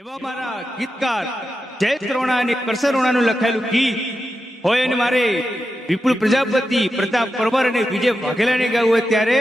એવા મારા ગીતકાર જય ત્રોણા અને કરસરોણાનું લખાયેલું ગીત હોય અને મારે વિપુલ પ્રજાપતિ, પ્રતાપ પરમાર અને વિજય વાઘેલાને ગાવું હોય ત્યારે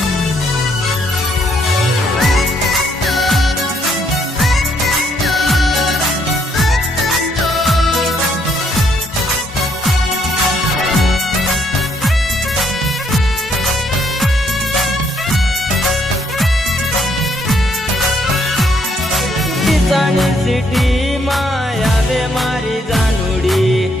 કિસાની સિટીમાં આવે મારી જાનુડી.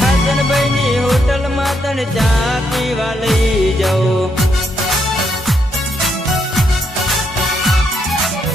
હસનભાઈની હોટલમાં તને ચા પીવા લઈ જાઉં.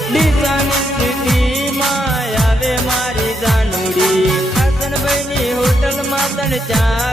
ડીસાની સિટીમાં આવે મારી જાનુડી. હસનભાઈની હોટલમાં તને ચા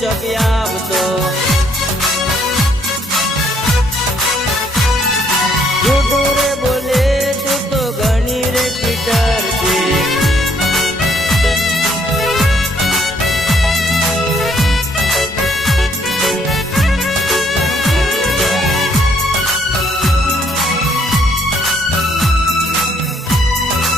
ઓફ આવતો.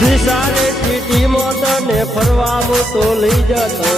દિશાને સિટીમાં તને ફરવા તો લઈ જતો.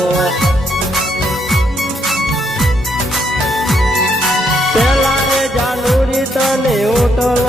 પેલા રે જાનુરી તને હોટલ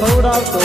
ખવડાવતો.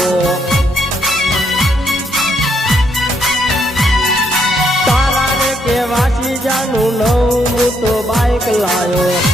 તારા ને કે વાસી જાનું નવું તો બાઈક લાયો.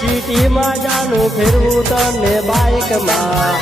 સિટીમાં જાનું ફેરવું તને બાઈકમાં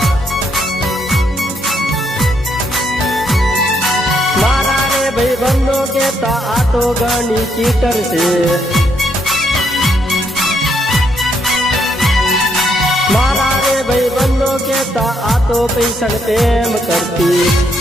મારા રે ભાઈ બંધો કેતા આ તો ઘણી ચીટર છે. મારા રે ભાઈ બંધો કેતા આ તો પૈસા પ્રેમ કરતી.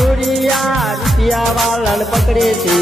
જાનુરિયા રૂપિયા વાળાને પકડે છે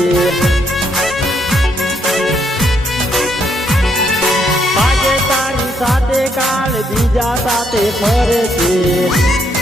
આજે તારી સાથે કાલ બીજા સાથે ફરે છે.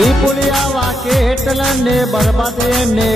વિપુલિયા વાકે એટલને બરબાદ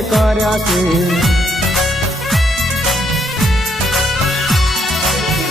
કર્યા છે?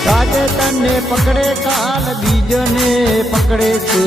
આજે પકડે કાલ, બીજને પકડે છે.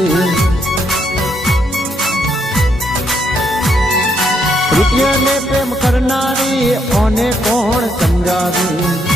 પ્રેમ કરનારી ઓને કોણ સમજાવે?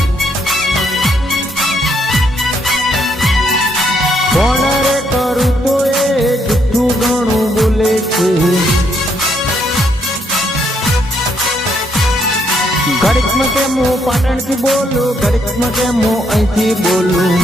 પાટણથી બોલું? ઘડીકમાં કેમ અહીંથી બોલું?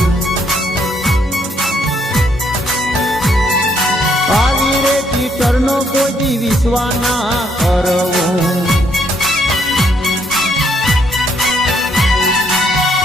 આવી રે ટીચરનો કોઈ દી વિશ્વા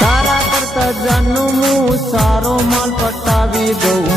તારા કરતા જાનું હું સારો માલ પટાવી દઉં.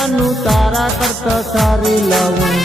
દુનિયાનું તારા કરતા સારી લાવું.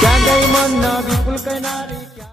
ક્યાં ગઈ